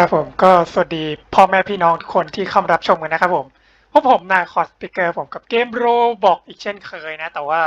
ครับผมก็สวัสดีพ่อแม่พี่น้องทุกคนที่เข้ามารับชมกันนะครับผมพวกผมนาคอสปิเกอร์ผมกับเกมโรบอกอีกเช่นเคยนะ แต่ว่า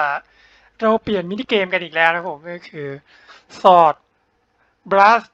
เราเปลี่ยนมินิเกมกันอีกแล้วนะครับผมก็คือ Sword Blast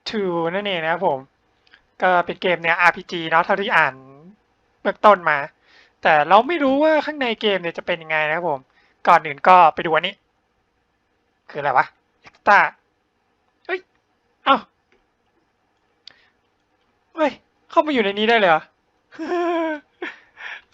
2นั่นเองนะครับผม ก็เป็นเกมแนว RPG เนาะเท่าที่อ่านเบื้องต้นมา แต่เราไม่รู้ว่าข้างในเกมเนี่ยจะเป็นยังไงนะครับผม ก่อนอื่นก็ไปดูอันนี้ คืออะไรวะ Extra เฮ้ย เอ้า ฮ้ย เข้ามาอยู่ในนี้ได้เลยเหรอ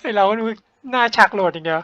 ไอเราก็ดูหน้าฉากโหลดอย่างเดียว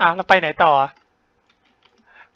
อะแล้วไปไหนต่อ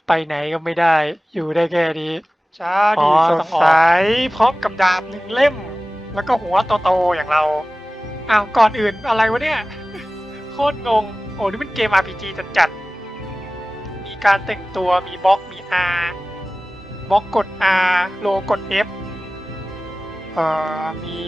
ไปไหนก็ไม่ได้ อยู่ได้แค่นี้ช้าดีสดใสพร้อมกับดาบหนึ่งเล่ม แล้วก็หัวโตๆอย่างเราอ้าวก่อนอื่นอะไรวะเนี่ย โคตรงง โอ้นี่มันเกม RPG จัดๆมีการแต่งตัวมีบล็อกมี R บล็อกกด R โลกด F เอ่อมี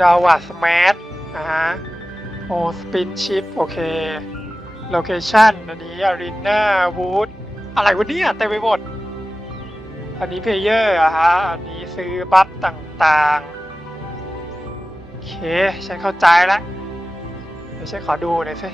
ดาวาสแมาร์ทนะฮะโอสปินชิปโอเคโลเคชันอันนี้อารีนาวูดอะไรวะเนี่ยเต็มไปหมด อันนี้เพลเยอร์อะฮะอันนี้ซื้อบัฟต่างๆ โอเคฉันเข้าใจแล้วเดี๋ยวฉันขอดูหน่อยสิ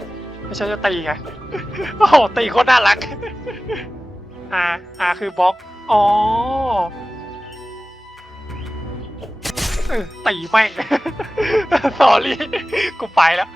ไม่ใช่จะตีไงโอ้โหตีโคตรน่ารักอ่าอ่าคือบล็อก อ๋อ ตีแม่สอรี่ กูไปแล้ว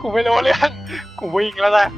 กูไม่รู้เรื่อง กูวิ่งแล้วนะ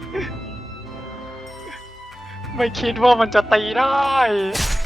ไม่คิดว่ามันจะตีได้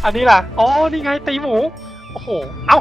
อันนี้ล่ะ อ๋อ นี่ไงตีหมู โอ้โห เอ้า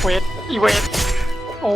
เวท อีเวท โอ้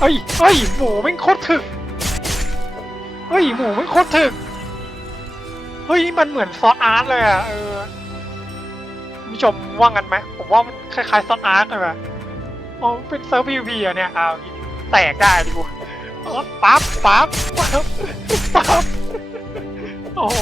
เฮ้ยเฮ้ย หมูแม่โคตรถึก เฮ้ย หมูแม่โคตรถึก เฮ้ย มันเหมือนซอสอาร์ตเลยอะ เออคุณผู้ชมว่างันไหม ผมว่ามันคล้ายๆซอสอาร์ตเลยว่ะ อ๋อเป็นเซิร์ฟพีพีอะเนี่ยเอาแตกได้ดิวอ๋อปั๊บปั๊บปั๊บปั๊บโอ้โห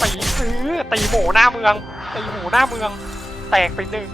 ตีซื้อตีหมูหน้าเมือง ตีหมูหน้าเมือง แตกไปหนึ่ง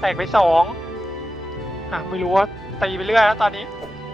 แตกไปสองอะไม่รู้ว่าตีไปเรื่อยแล้วตอนนี้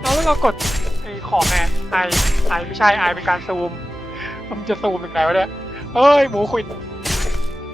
แล้วเรากดไอ้ของไงไอไอไม่ใช่ไอเป็นการซูมมันจะซูมถึงไหนวะเนี่ยเอ้ยหมูขวิด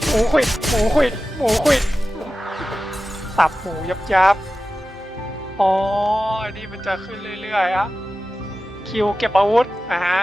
หมูขวิดหมูขวิดหมูขวิดสับหมูยับยับ อ๋ออันนี้มันจะขึ้นเรื่อยๆอะคิวเก็บอาวุธอะฮะ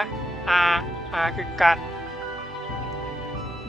R R คือกัน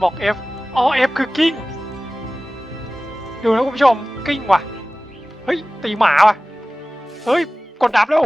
บอก F อ๋อ F คือกิ้ง ดูนะคุณผู้ชม กิ้งว่ะ เฮ้ย ตีหมาว่ะ เฮ้ย กดดับแล้ว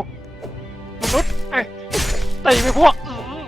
มนุษย์เอ้ตีไปพวก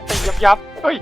ตียับยับเฮ้ย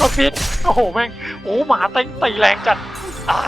กดพิษโอ้โห แม่ง โอ้หมาเต็งตีแรงจัดอ่า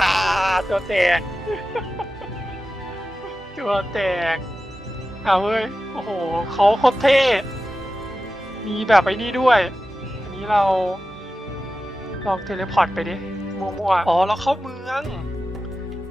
ตัวแตกตัวแตก เอาเว้ย โอ้โหเขาโคตรเท่ มีแบบไอ้นี่ด้วย อันนี้เรา ลองเทเลพอร์ตไปดิ มั่วๆ อ๋อ เราเข้าเมือง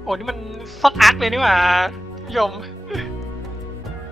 โอ้นี่มันซอดอาร์คเลยนี่หว่าผู้ชม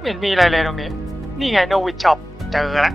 ไม่เห็นมีอะไรเลยตรงนี้ นี่ไงโนวิชช็อป เจอละ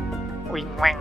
วิ่งแม่ง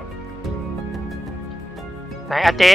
ไหนอาเจ๊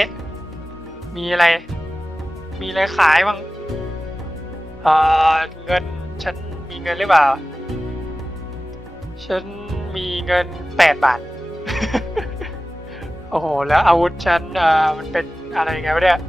มีอะไร มีอะไรขายบ้างเอ่อเงิน ฉันมีเงินหรือเปล่า ฉันมีเงินแปดบาท โอ้โห แล้วอาวุธฉันอ่อมันเป็นอะไรไงวะเนี่ย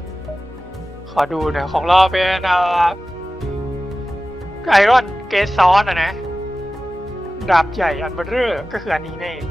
ขอดูหน่อยของเราเป็นอ่อไอรอนเกสซอนอะนะ ดาบใหญ่อันเบอร์เรอร์ก็คืออันนี้นี่เอง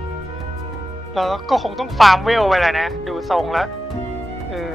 แล้วก็คงต้องฟาร์มเวลไปเลยนะ ดูทรงแล้วเออ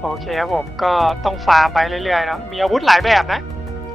โอเคครับผมก็ต้องฟาร์มไปเรื่อยๆเนาะมีอาวุธหลายแบบนะ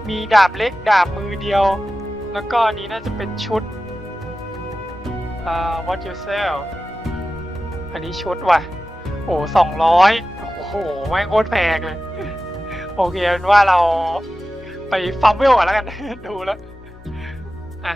มีดาบเล็กดาบมือเดียว แล้วก็อันนี้น่าจะเป็นชุดอ่า what you sell อันนี้ชุดว่ะ โอ้สองร้อยโอ้โหแม่งโคตรแพงเลย โอเคเป็นว่าเราไปฟาร์มเวลก่อนแล้วกัน ดูแล้วอะ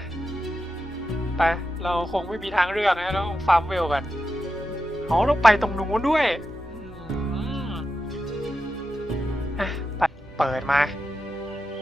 ไปเราคงไม่มีทางเลือกนะเราต้องฟาร์มเวลกันอ๋อต้องไปตรงนู้นด้วยอะไปเปิดมา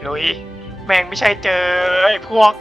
ลุย แม่งไม่ใช่เจอไอ้พวก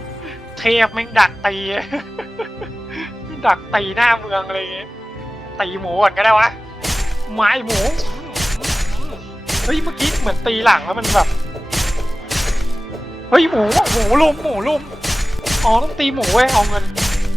เทพแม่งดักตี ดักตีหน้าเมืองอะไรเงี้ยตีหมูก่อนก็ได้วะไม้หมูเฮ้ยเมื่อกี้เหมือนตีหลังแล้วมันแบบเฮ้ยหมูหมูลุมหมูลุมอ๋อต้องตีหมูเว้ยเอาเงิน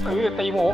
เออตีหมู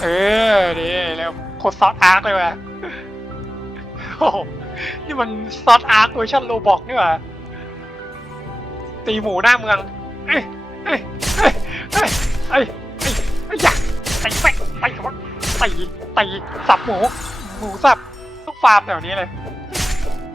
เออดีแล้วโคตรซอสอาร์คเลยว่ะโอ้นี่มันซอสอาร์คเวอร์ชันโลบอกนี่ว่า ตีหมูหน้าเมืองเอ้ยเอ้ยเอ้ยเอ้ยเอ้ยเอ้ยเอ้ยอย่าตีไปไปกับมันตีตีสับหมู หมูสับต้องฟาร์มแถวนี้เลย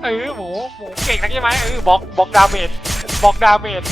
เออหมูหมูเก่งนักใช่ไหมเออบล็อกบล็อกดาเมจบล็อกดาเมจ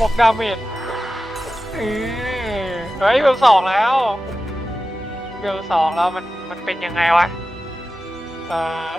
บล็อกดาเมจเออเฮ้ยเบลสองแล้วเบลสองแล้วมันมันเป็นยังไงวะเออ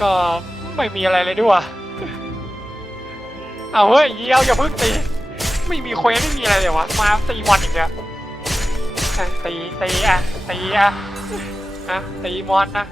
ก็ไม่มีอะไรเลยด้วย เอาเฮ้ยเยี่ยวอย่าเพิ่งตี ไม่มีเควสไม่มีอะไรเลยวะ มาตีมอนอีกแล้วอะตีตีอะตีอะอะตีมอนนะ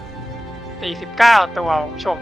ตีสิบเก้าตัวชม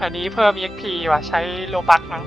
อันนี้เพิ่ม EXP ว่ะ ใช้โลบักมั้ง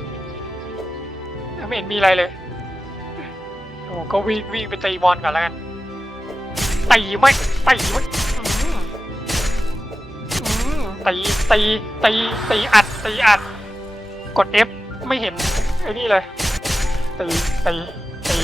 ไม่เห็นมีอะไรเลยโอ้ก็วิ่งวิ่งไปตีบอลก่อนแล้วกันตีไม่ตีไม่ตีตีตีตีอัดตีอัด กด F ไม่เห็นไอ้นี่เลยตีตีตี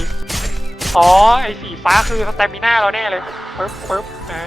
อ๋อไอ้สีฟ้าคือสเตมิน่าเราแน่เลยปึ๊บปึ๊บอ่า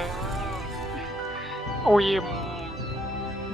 อุยม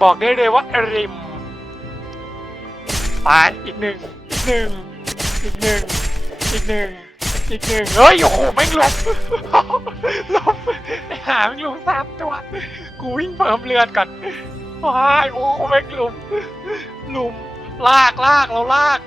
บอกได้เลยว่าริมตายอีกหนึ่งอีกหนึ่งอีกหนึ่งอีกหนึ่งอีกหนึ่งเฮ้ยโอ้โหแม่งหลบหลบไอ้หาแม่งลุมสามตัวกูวิ่งเพิ่มเลือดก่อนว้ายโอ้โหแม่งหลุมหลุม ลากลากเราลาก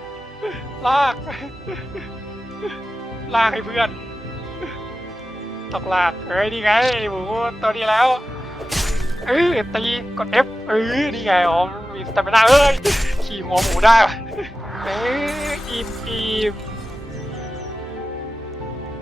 ลาก ลากให้เพื่อนตกลากเฮ้ยนี่ไงไอ้หมูตัวนี้แล้วเออตีกด F เออนี่ไงอ๋อมีสเตมินาเอ้ยขี่หัวหมูได้ว่ะเอออิ่มอิ่ม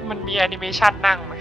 มันมีแอนิเมชันนั่งไหม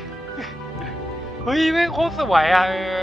เฮ้ยแม่งโคตรสวยอะเออ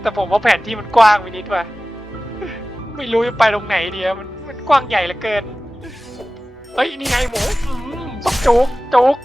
แต่ผมว่าแผนที่มันกว้างไปนิดว่ะไม่รู้จะไปตรงไหนดีอะมัน มันกว้างใหญ่เหลือเกิน เฮ้ยนี่ไงหมูต้องจุกจุก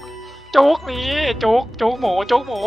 จุกนี่จุกจุกหมูจุกหมู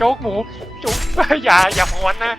จ๊กหมูจ๊กอย่าอย่าหอนนะ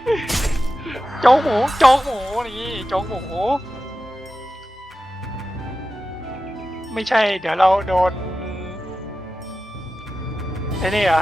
โจ๊กหมูโจ๊กหมูนี่โจ๊กหมูไม่ใช่ เดี๋ยวเราโดนไอ้นี่เหรอ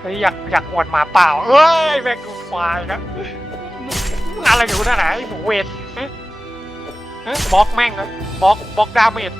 เฮ้ยอยากอยากหวนหมาเปล่าเอ้ยแม่งกูควายนะมึงอะไรอยู่นั่นไหนหมูเวท เอ๊ะบล็อกแม่งเลยบล็อกบล็อกดาเมจ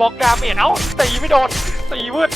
บล็อกดาเมจเอ้าตีไม่โดนตีวืด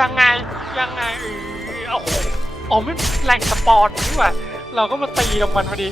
ยังไงยังไงเออโอ้โหอ๋อไม่แหล่งสปอนนี่หว่าเราก็มาตีลงมันพอดี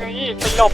นี่ตีหลบ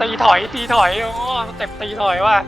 ตีถอยตีถอยอ๋อสเต็ปตีถอยว่ะ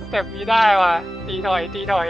สเต็ปนี้ได้ว่ะตีถอยตีถอย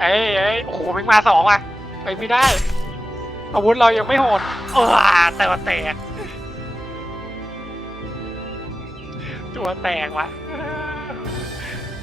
เอ้ยเอ้ยโอ้โหแม่งมาสองว่ะไปไม่ได้อาวุธเรายังไม่โหดเออแต่ว่าแตก ตัวแตกวะ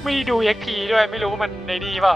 ไม่ดูเอ็กพีด้วยไม่รู้ว่ามันในดีเปล่า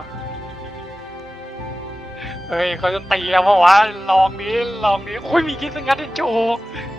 เฮ้ยเขาจะตีแล้วเพราะว่าลองนี้ลองนี้โอ้ยมีคิดสังัดโจ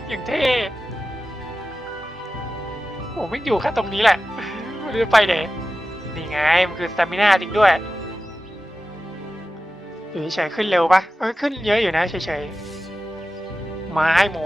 อย่างเท่ผมไม่อยู่แค่ตรงนี้แหละไม่รู้จะไปไหนนี่ไงมันคือสเตมิน่าจริงด้วยอยู่เฉยๆขึ้นเร็วปะเอ้ยขึ้นเยอะอยู่นะเฉยๆไม้หมู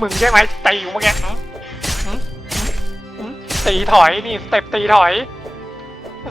มึงใช่ไหมตีอยู่เมื่อกี้หึหึหึหึ ตีถอยนี่สเต็ปตีถอย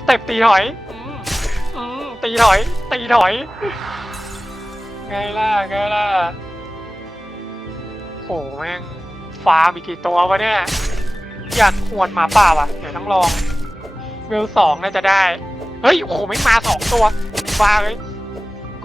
สเต็ปตีถอยอืมอืมตีถอย ตีถอยไงล่ะไงล่ะโหแม่งฟาร์มอีกกี่ตัววะเนี่ยอยากหวนหมาป่าว่ะเดี๋ยวต้องลองเวลสองน่าจะได้เฮ้ยโอ้โหไม่มาสองตัวฟ้าเลย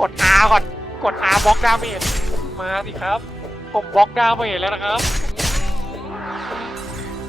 กด R ก่อนกด R บล็อกดาเมจมาสิครับ ผมบล็อกดาเมจแล้วนะครับ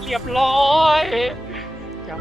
เรียบร้อยเดี๋ยว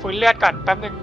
ฝืนเลือดก่อนแป๊บหนึ่ง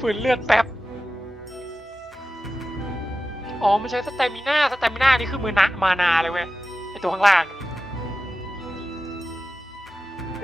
ฝืนเลือดแป๊บ อ๋อมันใช้สเตมิน่าสเตมิน่านี่คือมือนะมานาเลยเว้ยไอตัวข้างล่าง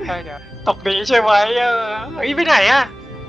ใช่เดี๋ยวตกดีใช่ไหมเออเฮ้ยไปไหนอะ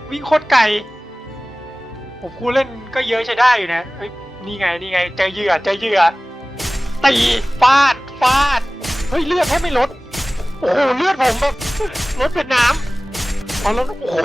วิ่งโคตรไกลผมคูเล่นก็เยอะใช้ได้อยู่นะเฮ้ยนี่ไงนี่ไงเจอเหยื่อเจอเหยื่อตีฟาดฟาดเฮ้ยเลือดแทบไม่ลด โอ้โหเลือดผมแบบลดเป็นน้ำอ๋อแล้วโอ้โห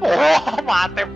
โอ้โหมาเต็ม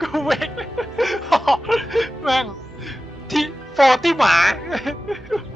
กูเวงแม่งที่โฟที่หมา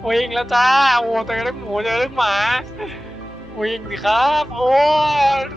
วิ่งแล้วจ้าโอ้เจอเรื่องหมูเจอเรื่องหมาวิ่งสิครับ โอ้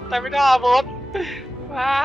แต่ไม่ได้บดว้า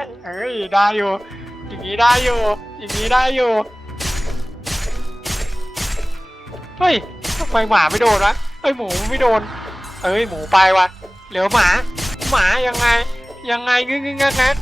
ยเอ้ยได้อยู่ อย่างนี้ได้อยู่ อย่างนี้ได้อยู่ เฮ้ยทำไมหมาไม่โดนวะเฮ้ยหมูมันไม่โดน เอ้ยหมูไปวะเหลือหมา หมายังไง ยังไงงึ้งงึ้งงักงัก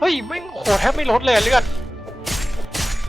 เฮ้ยแม่งโหแทบไม่ลดเลยเลือด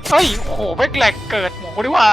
เฮ้ยโหแม่งแหลกเกิดหมูดีว่า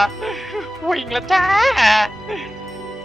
วิ่งละจ้า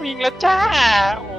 วิ่งละจ้าโ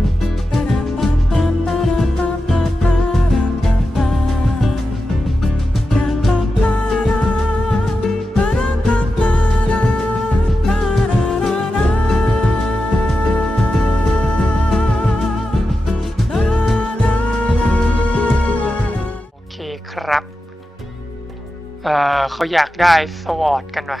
เขาอยากได้สวอตกันว่ะ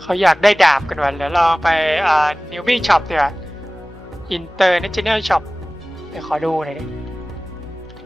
เขาอยากได้ดาบกันว่ะเดี๋ยวเราไปอ่านิวบี้ช็อปดีกว่าอินเตอร์เนชั่นแนลช็อปเดี๋ยวขอดูหน่อยดิ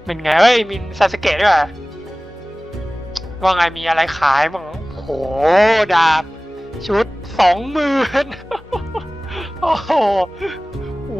เป็นไงเอ้ยมีซาสเกะด้วยว่ะว่าไงมีอะไรขายบ้างโอ้โหดาบ ชุดสองหมื่นโอ้โห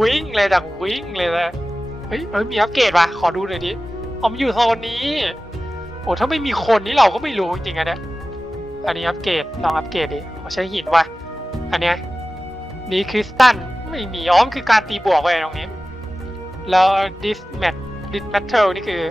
วิ่งเลยดังวิ่งเลยนะเฮ้ยเฮ้ยมีอัปเกรดว่ะขอดูหน่อยดิอมอยู่โซนนี้ โอ้ถ้าไม่มีคนนี่เราก็ไม่รู้จริงๆอะเนี่ยอันนี้อัปเกรดลองอัปเกรดดิขอใช้หินว่ะอันเนี้ยนี่คริสตัลไม่มีอ๋อมคือการตีบวกไว้ตรงนี้ แล้วดิสแมทดิสแมทเทลนี่คือ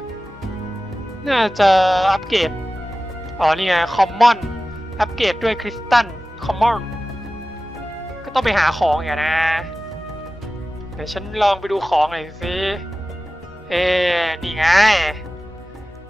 น่าจะอัปเกรดอ๋อนี่ไงคอมมอนอัปเกรดด้วยคริสตัลคอมมอนก็ต้องไปหาของอย่างนะเดี๋ยวฉันลองไปดูของหน่อยสิ เอ๊นี่ไง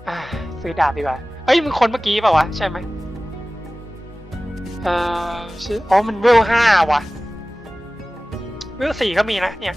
อ่า ซื้อดาบดีกว่าเอ้ยมึงคนเมื่อกี้เปล่าวะใช่ไหมเอ่อชื่ออ๋อมันเวลห้าวะเวลสี่ก็มีนะเนี่ย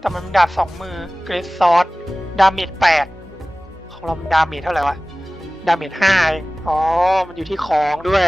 แต่มันดาบสองมือเกรดซอสดาเมจแปดของเราดาเมจเท่าไหร่วะดาเมจห้าเองอ๋อ มันอยู่ที่ของด้วย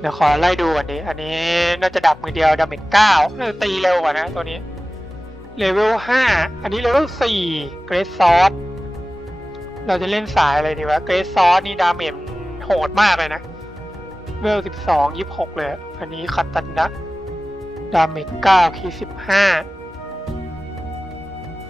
เดี๋ยวขอไล่ดูก่อนดิอันนี้น่าจะดับมือเดียวดาเมจเก้าน่าจะตีเร็วกว่านะตัวนี้เลเวลห้าอันนี้เลเวลสี่เกรดซอส เราจะเล่นสายอะไรดีวะ เกรดซอสนี่ดาเมจโหดมากเลยนะ เวลสิบสองยี่หกเลย อันนี้คัตตันนะดาเมจเก้าคีสิบห้า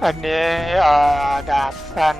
อันนี้เอ่อดาบซัน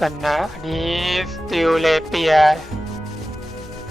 กันนะ อันนี้สติลเลเปีย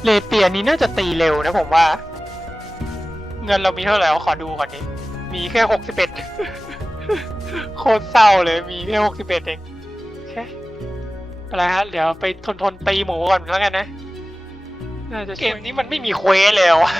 เลเปียนี้น่าจะตีเร็วนะผมว่า เงินเรามีเท่าไหร่ขอดูก่อนดิมีแค่หกสิบเอ็ดโคตรเศร้าเลยมีแค่หกสิบเอ็ดเอง เคอะไรฮะ เดี๋ยวไปทนทนๆตีหมูก่อนแล้วกันนะน่าจะเกมนี้มันไม่มีเควสเลยเหรอวะ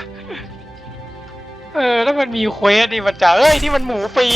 เออถ้ามันมีเควสนี่มันจะเอ้ยที่มันหมูฟรี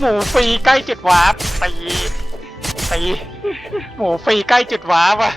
หมูฟรีใกล้จุดวาร์ปตีตีหมูฟรีใกล้จุดวาร์ปอะ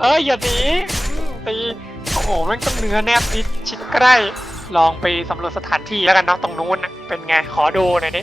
เอ้ยอย่าหนีอืมตีโอ้โหแมันต้องเนื้อแนบนิดชิดใกล้ ลองไปสำรวจสถานที่แล้วกันเนาะตรงนู้นน่ะเป็นไงขอดูหน่อยดิ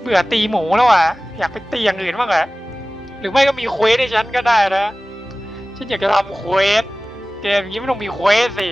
เบื่อตีหมูแล้วอะ อยากไปตีอย่างอื่นบ้างเหรอหรือไม่ก็มีเควสให้ฉันก็ได้นะ ฉันอยากจะทำเควสเกมอย่างนี้ไม่ต้องมีเควสสิ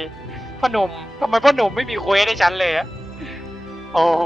พ่อหนุ่มทำไมพ่อหนุ่มไม่มีเควสให้ฉันเลยอะโอ้โห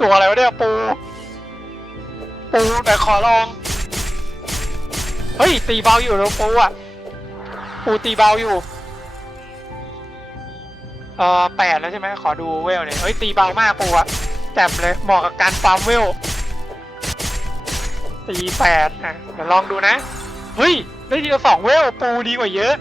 ตัวอะไรวะเนี่ยปู ปูแต่ขอลอง เฮ้ย ตีเบาอยู่แล้วปูอะ ปูตีเบาอยู่ เออแปดแล้วใช่ไหมขอดูเวลเลยเฮ้ย ตีเบามากปูอะแจ่มเลยเหมาะกับการฟาร์มเวล ตีแปดอะเดี๋ยวลองดูนะ เฮ้ย ได้ทีละสองเวลปูดีกว่าเยอะ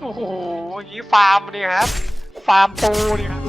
โอ้โหอย่างนี้ฟาร์มนี่ครับ ฟาร์มปูนี่ครับ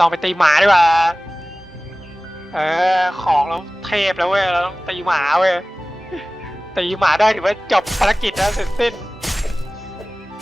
ลองไปตีหมาดีกว่า เออ ของเราเทพแล้วเว้ย เราต้องตีหมาเว้ย ตีหมาได้ถือว่าจบภารกิจแล้วเสร็จสิ้น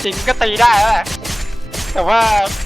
จริงก็ตีได้แล้วแหละ แต่ว่า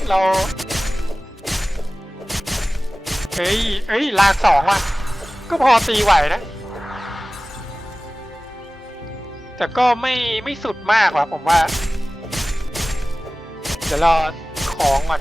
เรา เฮ้ย เฮ้ย ลากสองว่ะ ก็พอตีไหวนะ แต่ก็ไม่ไม่สุดมากว่ะผมว่า เดี๋ยวรอของก่อน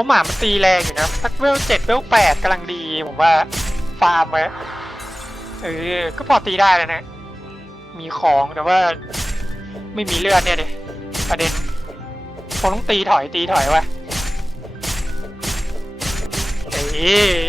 ราะหมามันตีแรงอยู่นะสักเวลเจ็ดเวลแปดกำลังดีผมว่าฟาร์มไว้เออ ก็พอตีได้แล้วนะ มีของแต่ว่า ไม่มีเลือดเนี่ยดิประเด็นผมต้องตีถอยตีถอยวะเอ้ย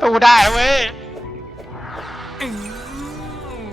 สู้ได้แล้วเว้ยอื้อ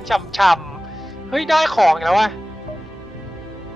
ช่ำๆเฮ้ย ได้ของแล้ววะ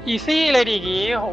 อีซี่เลยดิอย่างงี้โอ้โห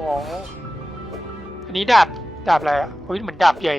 อันนี้ดาบ ดาบอะไรอะเฮ้ยเหมือนดาบใหญ่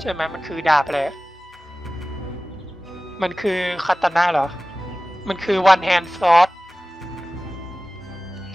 ใช่ไหมมันคือดาบอะไรมันคือคาตานะเหรอ มันคือ one hand sword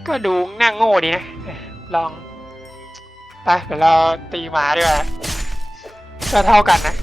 ก็ดูน่าโง่ดีนะ ลอง ไป เดี๋ยวเราตีหมาดีกว่าก็เท่ากันนะ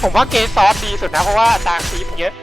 ผมว่าเกสซอฟดีสุดนะ เพราะว่าตราคีมันเยอะ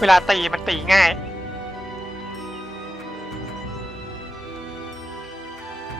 เวลาตีมันตีง่าย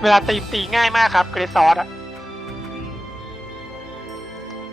เวลาตีตีง่ายมากครับเกรซอสอะ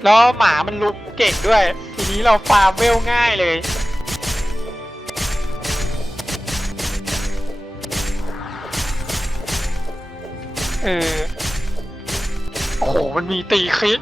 แล้วหมามันลุมเก่งด้วย ทีนี้เราฟาร์มเวลง่ายเลย เออ โอ้โห มันมีตีคลิก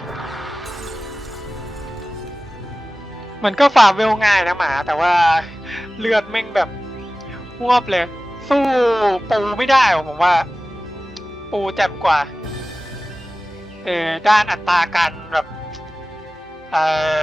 มันก็ฟาร์มเวลง่ายนะหมา แต่ว่าเลือดแม่งแบบวบเลย สู้ปูไม่ได้ผมว่า ปูแจ่มกว่าเออด้านอัตราการแบบเอ่อ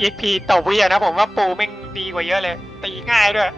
EP ต่อวิอะนะผมว่าปูแม่งดีกว่าเยอะเลย ตีง่ายด้วย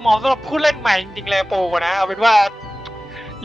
เหมาะสำหรับผู้เล่นใหม่จริงๆเลยปูนะ เอาเป็นว่า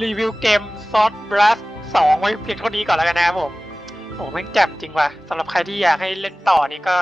รีวิวเกม s o ด b r u s 2ไว้เพียงเท่านี้ก่อนแล้วกันนะครับผมโอ้แม่งแจ่มจริงว่ะสำหรับใครที่อยากให้เล่นต่อนี่ก็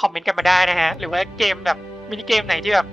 คอมเมนต์กันมาได้นะฮะ หรือว่าเกมแบบมินิเกมไหนที่แบบ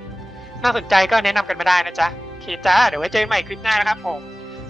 น่าสนใจก็แนะนำกันมาได้นะจ๊ะโอเคจ้า เดี๋ยวไว้เจอกันใหม่คลิปหน้านะครับผม